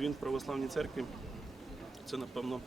дзвін в православній церкві це, напевно,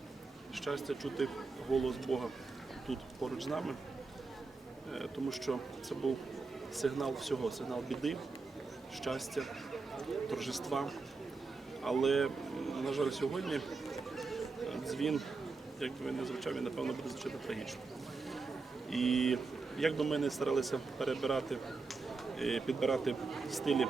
щастя чути голос Бога тут поруч з нами, Е, тому що це був сигнал всього, сигнал біди, щастя, торжества. Але, на жаль, сьогодні дзвін, як би він не звучав, він, напевно, буде звучати трагічно. І як би ми не старалися перебирати, е, підбирати стилі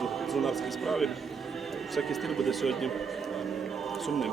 в дзвонарській справі, всякий стиль буде сьогодні сумним.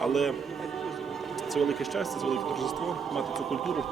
Але це велике щастя, це велике торжество мати цю культуру,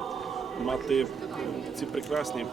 мати ці прекрасні, е,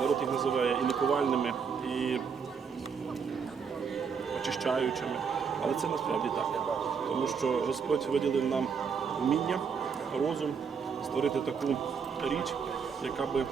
народ їх називає і лікувальними, і очищаючими. Але це насправді так. Тому що Господь виділив нам вміння, розум створити таку річ, яка би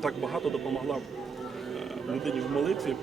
так багато допомогла е, людині в молитві,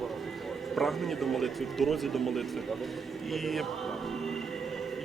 прагненні до молитви, в дорозі до молитви. І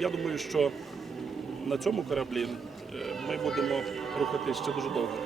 я думаю, що на цьому кораблі е, ми будемо рухатись ще дуже довго.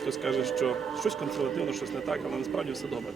Хтось каже, що щось консервативно, щось не так, але насправді все добре.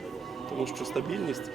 Тому що стабільність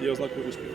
е, є ознакою успіху.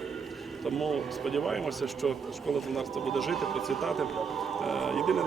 Тому сподіваємося, що школа тренерства буде жити, процвітати. Е, Єдине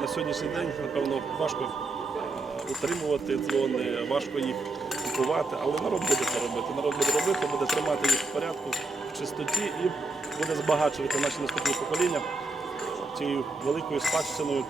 на сьогоднішній день, напевно, важко утримувати дзвони, важко їх купувати, але народ буде це робити. Народ буде робити, буде тримати їх в порядку, в чистоті і буде збагачувати наші наступні покоління цією великою спадщиною.